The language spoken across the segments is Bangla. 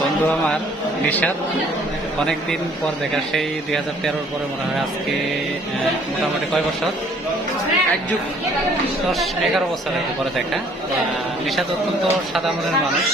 বন্ধু আমার নিশাদ অনেকদিন পর দেখা সেই দুই হাজার তেরোর পরে মনে হয় আজকে মোটামুটি কয় বছর? এক যুগ। দশ এগারো বছরের পরে দেখা। নিশাদ অত্যন্ত সাদা মনের মানুষ।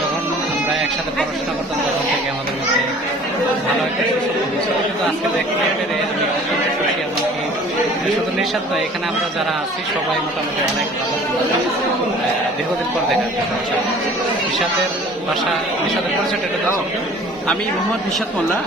যখন আমরা একসাথে পড়াশোনা করতাম তখন থেকে আমাদের মধ্যে ভালো একটা কিন্তু আজকে দেখতে পেরে আমি অত্যন্ত খুশি এমনকি শুধু নিশাদ নয় এখানে আমরা যারা আছি সবাই মোটামুটি অনেক ভালো। দীর্ঘদিন পর দেখা নিশাদের বাসা নিশাদের পরিচয়টা একটু দাও। আমি মোহাম্মদ নিশাদ মোল্লা।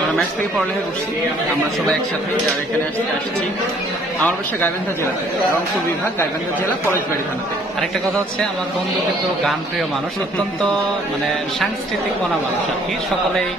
আমরা ম্যাচ থেকে পড়ালেখা করছি। আমরা সবাই একসাথে যারা এখানে আসছি। আমার বাসা গাইবান্ধা জেলাতে রংপুর বিভাগ, গাইবান্ধা জেলা কলেজ বাড়ি থানাতে আরেকটা কথা হচ্ছে আমার বন্ধু কিন্তু গান প্রিয় মানুষ অত্যন্ত মানে সাংস্কৃতিক মনা মানুষ আর কি। সকলেই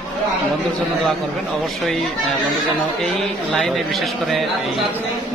বন্ধুর জন্য দোয়া করবেন। অবশ্যই বন্ধুর জন্য এই লাইনে বিশেষ করে এই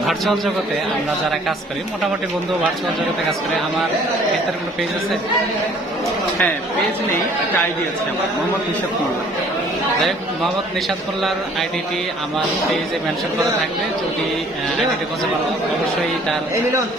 ভার্চুয়াল জগতে আমরা যারা কাজ করি মোটামুটি বন্ধু ভার্চুয়াল জগতে কাজ করে আমার এটার কোনো পেজ আছে? হ্যাঁ পেজ নেই একটা আইডি আছে আমার মোহাম্মদ নিশাদ মোল্লা। মোহাম্মদ নিশাদ মোল্লার আইডিটি আমার পেজে মেনশন করা থাকবে। যদি ভালো অবশ্যই তার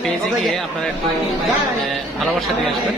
পেজে গিয়ে আপনারা একটু আহ, ভালোবাসা দিয়ে আসবেন।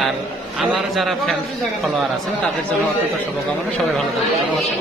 আর আমার যারা ফ্যান ফলোয়ার আছেন তাদের জন্য অত্যন্ত শুভকামনা। সবাই ভালো থাকবে নমস্কার।